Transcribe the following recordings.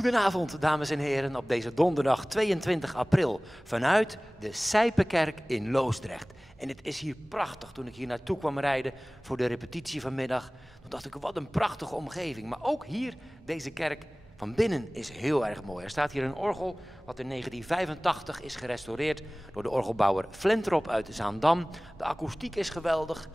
Goedenavond, dames en heren, op deze donderdag 22 april vanuit de Sijpenkerk in Loosdrecht. En het is hier prachtig. Toen ik hier naartoe kwam rijden voor de repetitie vanmiddag, toen dacht ik, wat een prachtige omgeving. Maar ook hier, deze kerk van binnen is heel erg mooi. Er staat hier een orgel wat in 1985 is gerestaureerd door de orgelbouwer Flentrop uit Zaandam. De akoestiek is geweldig,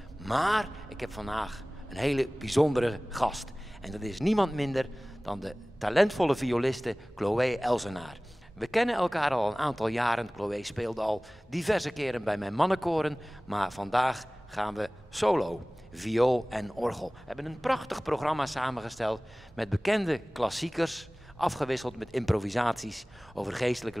maar ik heb vandaag een hele bijzondere gast. En dat is niemand minder dan de talentvolle violiste Chloé Elzenaar. We kennen elkaar al een aantal jaren. Chloé speelde al diverse keren bij mijn mannenkoren, maar vandaag gaan we solo, viool en orgel. We hebben een prachtig programma samengesteld met bekende klassiekers, afgewisseld met improvisaties over geestelijke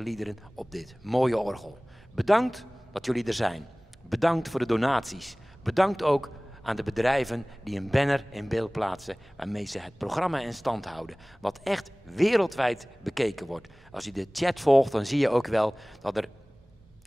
liederen op dit mooie orgel. Bedankt dat jullie er zijn. Bedankt voor de donaties. Bedankt ook aan de bedrijven die een banner in beeld plaatsen waarmee ze het programma in stand houden. Wat echt wereldwijd bekeken wordt. Als je de chat volgt, dan zie je ook wel dat er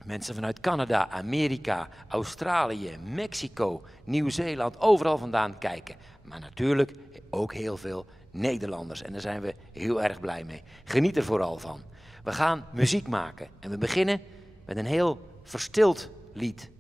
mensen vanuit Canada, Amerika, Australië, Mexico, Nieuw-Zeeland, overal vandaan kijken. Maar natuurlijk ook heel veel Nederlanders en daar zijn we heel erg blij mee. Geniet er vooral van. We gaan muziek maken en we beginnen met een heel verstild lied.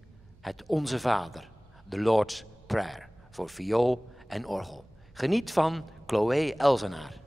Het Onze Vader, The Lord's Prayer, voor viool en orgel. Geniet van Chloé Elzenaar.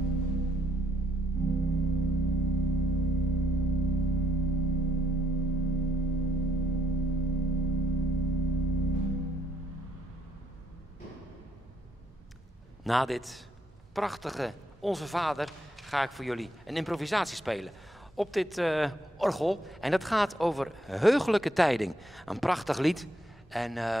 Na dit prachtige Onze Vader ga ik voor jullie een improvisatie spelen op dit uh, orgel. En dat gaat over heugelijke tijding. Een prachtig lied. En uh,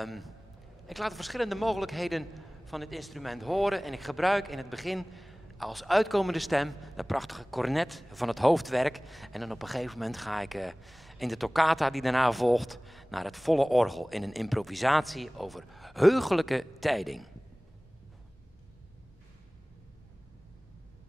ik laat verschillende mogelijkheden van het instrument horen. En ik gebruik in het begin als uitkomende stem de prachtige cornet van het hoofdwerk. En dan op een gegeven moment ga ik eh, in de toccata die daarna volgt naar het volle orgel in een improvisatie over heugelijke tijding.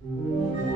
Música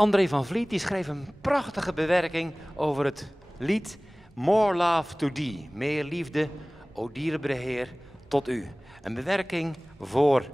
André van Vliet die schreef een prachtige bewerking over het lied More Love to Thee. Meer liefde, o dierbare Heer, tot u. Een bewerking voor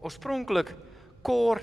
oorspronkelijk koor,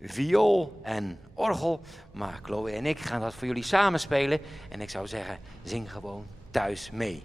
viool en orgel. Maar Chloe en ik gaan dat voor jullie samen spelen. En ik zou zeggen, zing gewoon thuis mee.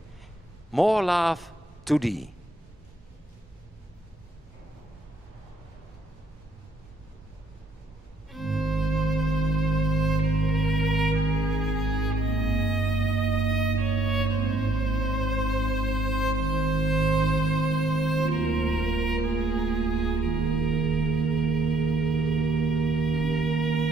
More Love to Thee.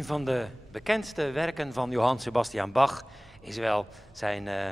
Een van de bekendste werken van Johann Sebastian Bach is wel zijn uh,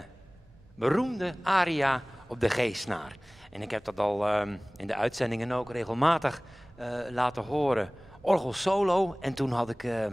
beroemde aria op de G-snaar. En ik heb dat al uh, in de uitzendingen ook regelmatig uh, laten horen. Orgel solo. En toen had ik uh,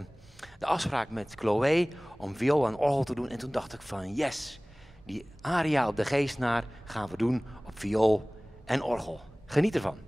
de afspraak met Chloe om viool en orgel te doen. En toen dacht ik van yes, die aria op de G-snaar gaan we doen op viool en orgel. Geniet ervan.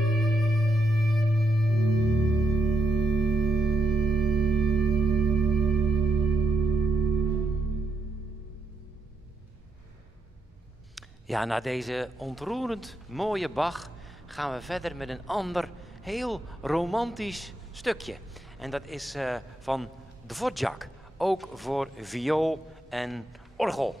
Na deze ontroerend mooie Bach gaan we verder met een ander heel romantisch stukje. En dat is uh, van Dvorak, ook voor viool en orgel.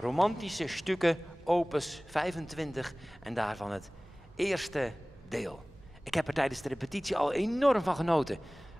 Romantische stukken, opus 25 en daarvan het eerste deel. Ik heb er tijdens de repetitie al enorm van genoten.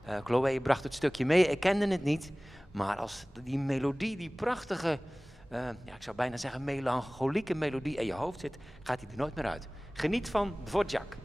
Uh, Chloe bracht het stukje mee, ik kende het niet. Maar als die melodie, die prachtige uh, ja, ik zou bijna zeggen, melancholieke melodie in je hoofd zit, gaat hij er nooit meer uit. Geniet van Dvorak.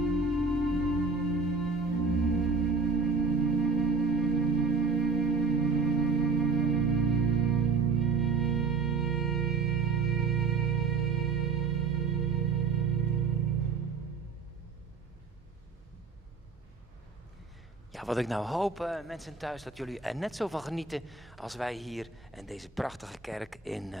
Wat ik nou hoop, eh, mensen thuis, dat jullie er net zo van genieten als wij hier in deze prachtige kerk in eh,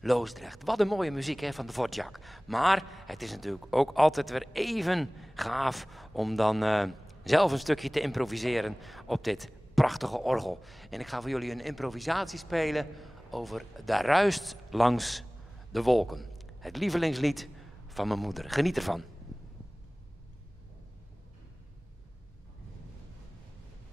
Loosdrecht. Wat een mooie muziek hè, van de Vodjak. Maar het is natuurlijk ook altijd weer even gaaf om dan eh, zelf een stukje te improviseren op dit prachtige orgel. En ik ga voor jullie een improvisatie spelen over Daar ruist langs de wolken. Het lievelingslied van mijn moeder. Geniet ervan.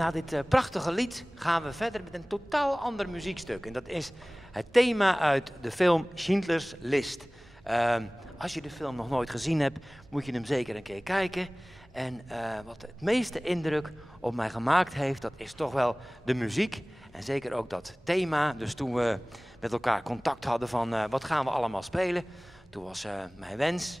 Na dit eh, prachtige lied gaan we verder met een totaal ander muziekstuk. En dat is het thema uit de film Schindler's List. Ehm, als je de film nog nooit gezien hebt, moet je hem zeker een keer kijken. En eh, wat het meeste indruk op mij gemaakt heeft, dat is toch wel de muziek. En zeker ook dat thema. Dus toen we met elkaar contact hadden van uh, wat gaan we allemaal spelen. Toen was mijn wens,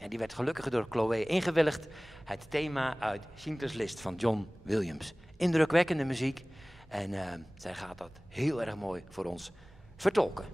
en die werd gelukkig door Chloe ingewilligd, het thema uit Schindler's List van John Williams. Indrukwekkende muziek en uh, zij gaat dat heel erg mooi voor ons vertolken.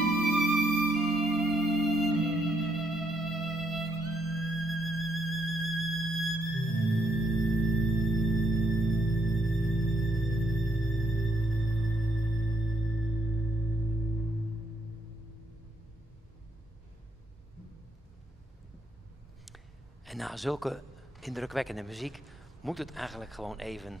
En na zulke indrukwekkende muziek moet het eigenlijk gewoon even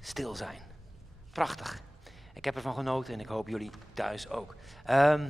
stil zijn. Prachtig. Ik heb ervan genoten en ik hoop jullie thuis ook. Ehm,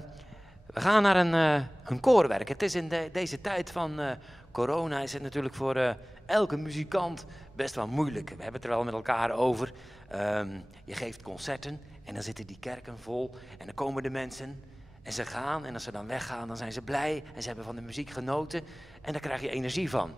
we gaan naar een, uh, een koorwerk. Het is in deze tijd van uh, corona is het natuurlijk voor uh, elke muzikant best wel moeilijk. We hebben het er wel met elkaar over. Um, je geeft concerten en dan zitten die kerken vol en dan komen de mensen en ze gaan en als ze dan weggaan dan zijn ze blij en ze hebben van de muziek genoten en daar krijg je energie van.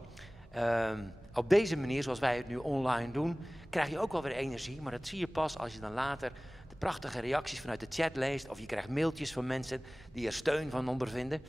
Um, op deze manier, zoals wij het nu online doen, krijg je ook wel weer energie, maar dat zie je pas als je dan later de prachtige reacties vanuit de chat leest of je krijgt mailtjes van mensen die er steun van ondervinden.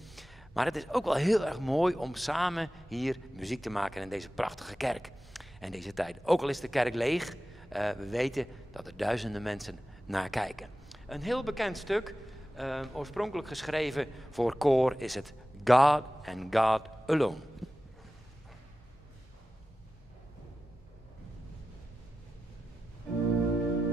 Maar het is ook wel heel erg mooi om samen hier muziek te maken in deze prachtige kerk. En deze tijd. Ook al is de kerk leeg, uh, we weten dat er duizenden mensen naar kijken. Een heel bekend stuk, uh, oorspronkelijk geschreven voor koor, is het God and God Alone.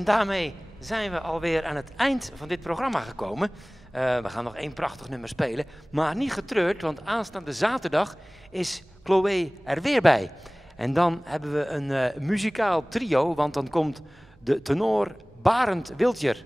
En daarmee zijn we alweer aan het eind van dit programma gekomen. Eh, we gaan nog één prachtig nummer spelen. Maar niet getreurd, want aanstaande zaterdag is Chloe er weer bij. En dan hebben we een uh, muzikaal trio, want dan komt de tenor Barend Wildjer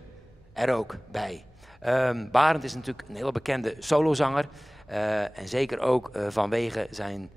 er ook bij. Um, Barend is natuurlijk een hele bekende solozanger. Uh, en zeker ook vanwege zijn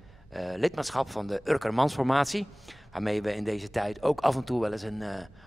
lidmaatschap van de Urkermansformatie. Waarmee we in deze tijd ook af en toe wel eens een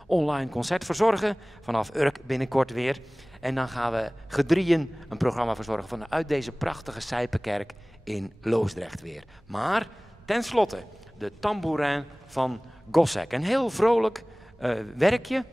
online concert verzorgen. Vanaf Urk binnenkort weer. En dan gaan we gedrieën een programma verzorgen vanuit deze prachtige Sijpenkerk in Loosdrecht weer. Maar tenslotte de tamboerijn van Gossek. Een heel vrolijk uh, werkje.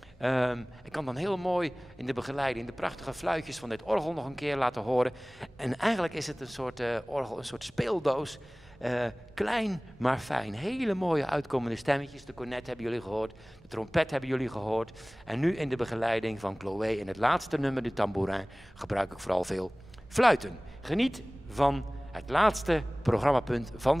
Um, ik kan dan heel mooi in de begeleiding de prachtige fluitjes van dit orgel nog een keer laten horen. En eigenlijk is het een soort uh, orgel, een soort speeldoos uh, klein maar fijn. Hele mooie uitkomende stemmetjes. De cornet hebben jullie gehoord. De trompet hebben jullie gehoord. En nu in de begeleiding van Chloé in het laatste nummer, de tambourin, gebruik ik vooral veel fluiten. Geniet van het laatste programmapunt van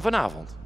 vanavond.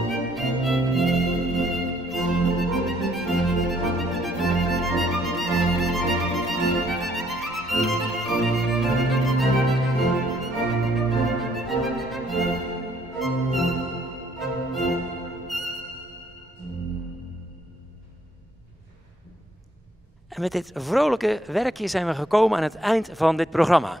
Met dit vrolijke werkje zijn we gekomen aan het eind van dit programma.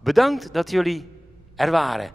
Bedankt dat jullie er waren.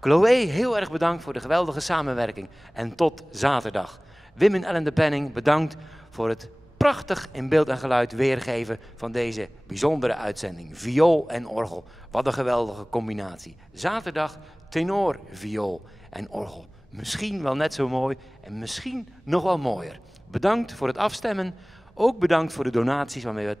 Chloe, heel erg bedankt voor de geweldige samenwerking. En tot zaterdag. Wim en Ellen de Penning, bedankt voor het prachtig in beeld en geluid weergeven van deze bijzondere uitzending. Viool en orgel. Wat een geweldige combinatie. Zaterdag tenor, viool en orgel. Misschien wel net zo mooi en misschien nog wel mooier. Bedankt voor het afstemmen. Ook bedankt voor de donaties waarmee we het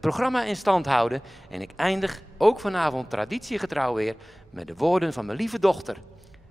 programma in stand houden. En ik eindig ook vanavond traditiegetrouw weer met de woorden van mijn lieve dochter.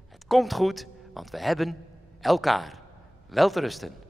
Het komt goed, want we hebben elkaar. Wel te rusten.